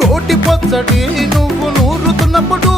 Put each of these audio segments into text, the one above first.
రోటి పచ్చడి నువ్వు నూరుతున్నప్పుడు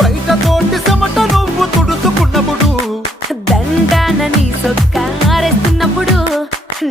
బయట తోటి సమట నువ్వు తుడుచుకున్నప్పుడు దండాన నీ సొక్క ఆరేస్తున్నప్పుడు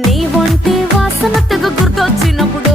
నీ ఒంటి వాసన తెగ గుర్తొచ్చినప్పుడు.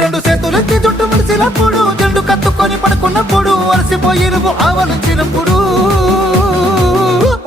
రెండు చేతులెత్తి జుట్టు ముడిసినప్పుడు జండు కత్తుకొని పడుకున్నప్పుడు అలసిపోయి నువ్వు ఆవలించినప్పుడు.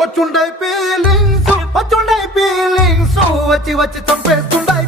వచ్చుండై ఫీలింగ్స్ వచ్చుండై ఫీలింగ్స్ వచ్చి వచ్చి చంపేస్తుండై